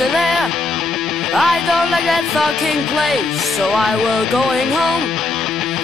Gonna there. I don't like that fucking place, so I will going home.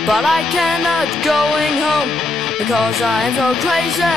But I cannot going home because I am so crazy.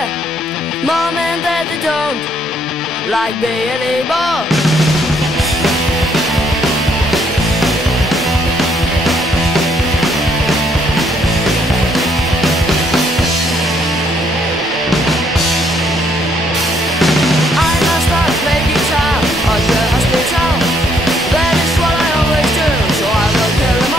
Mom and dad don't like me anymore.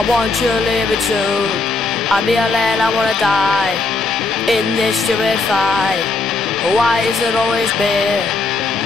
I want you to leave it soon. I'm yelling, I wanna die in this stupid fight. Why is it always me?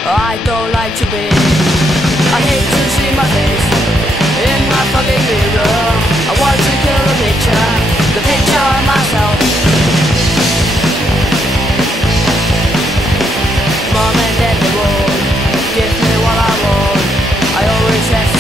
I don't like to be. I hate to see my face in my fucking mirror. I want to kill a picture, the picture of myself. Mom and dad they won't give me what I want. I always have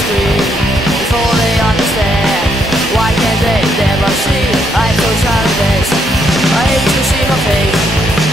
I hate to see my face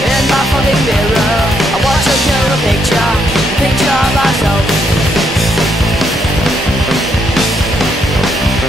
in my fucking mirror. I want to kill a picture, picture of myself.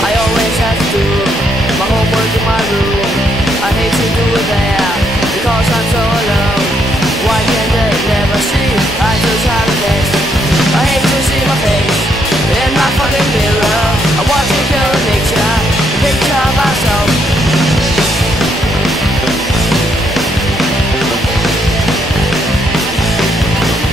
I always have to do my homework in my room. I hate to do it there because I'm so alone. Why can't they never see I just have a face?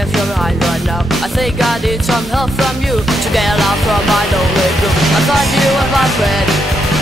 If you're mind right now I think I need some help from you To get out from my lonely room. I thought you were my friend.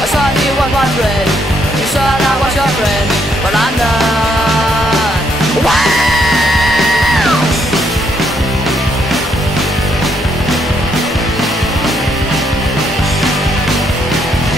I thought you were my friend. You thought I was your friend But I'm not.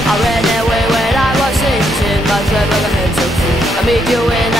I ran away when I was eighteen, My friend with a handsome fool I meet you in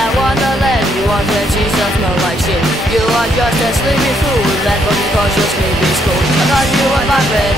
confessions of my life sin You are just a sleepy fool. That body conscious may be school I thought you were my friend.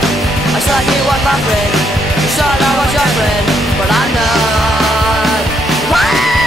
I thought you were my friend. You thought I was your friend. But I'm not. Why?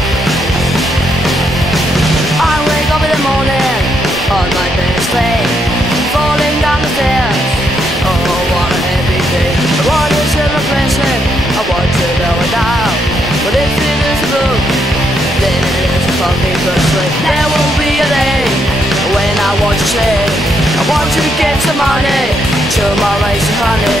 I want to get some money to my lazy honey.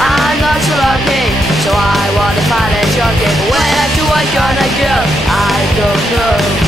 I'm not so lucky, so I want to find a junkie. Where do I gonna go? I don't know.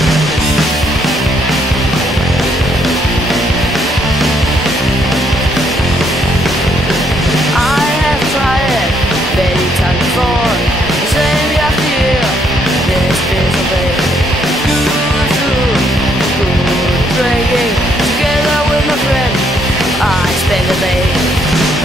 The day.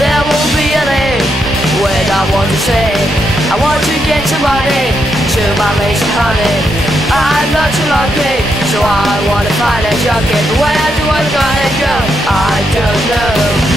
There won't be a day when I want to say, I want to get somebody to my lazy honey. I'm not too lucky, so I wanna find a junkie. But where do I gonna go? I don't know.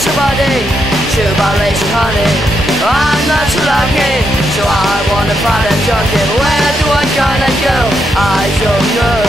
Somebody to my lazy honey. I'm not too lucky, so I wanna find a junkie. Where do I gonna go? I don't know.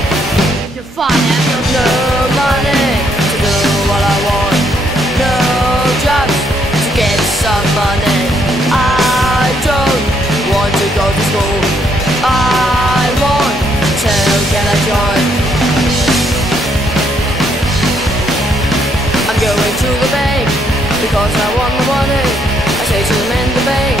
Because I want the money. I say to them in the bank,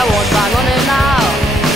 I want my money now.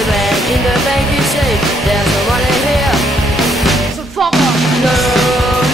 The man in the bank is safe, there's no money here. So fuck off. No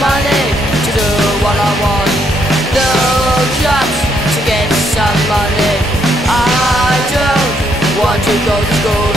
money to do what I want. No jobs to get some money. I don't want to go to school.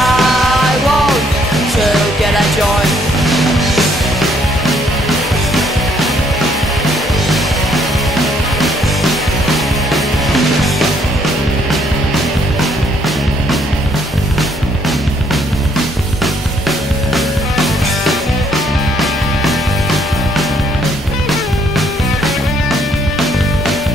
I want to get a joint.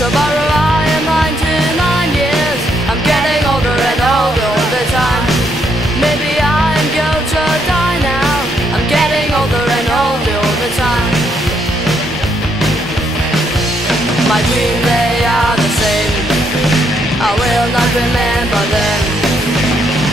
Tomorrow I am 99 years. I'm getting older and older all the time. Maybe I am going to die now. I'm getting older and older all the time. My dreams they are the same. I will not remember them.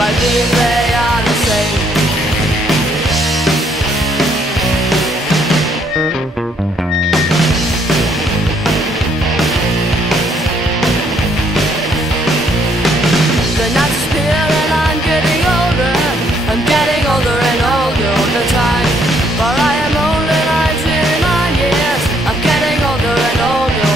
My dreams they are the same.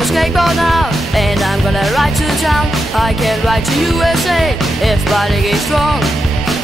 a skateboard now And I'm gonna ride to town. I can ride to USA If my leg is strong.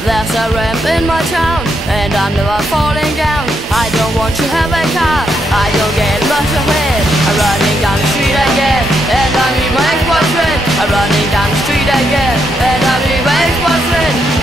There's a ramp in my town And I'm never falling down. I don't want to have a car I don't get lost ahead. I'm running down the street again And I'm in my ex-boyfriend. I'm running down the street again And I'm in my ex-boyfriend.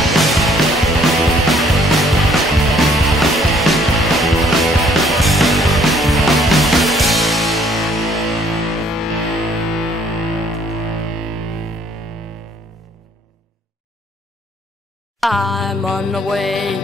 I'm on the way,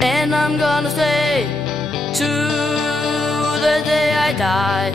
and I'm gonna stay to the day I die.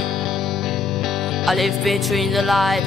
I live between the light,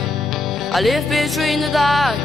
I live between the dark.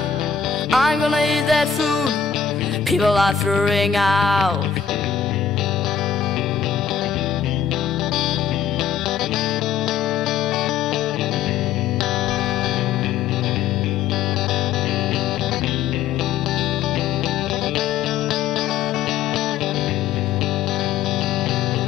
I'm gonna eat that food people are throwing out.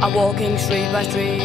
I'm walking street by street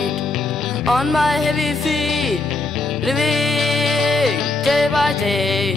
on my heavy feet, living day by day.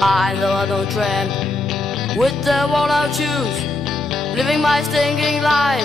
I know I don't trend with the world I choose, living my stinking life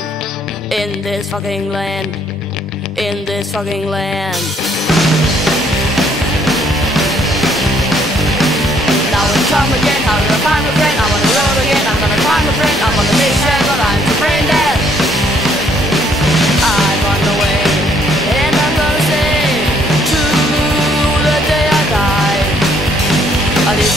in this fucking land, in this fucking land. Now it's time again, I'm gonna find my friend, I'm gonna road again, I'm gonna find my friend, I'm on a mission, but I'm to brain dead.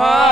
Oh.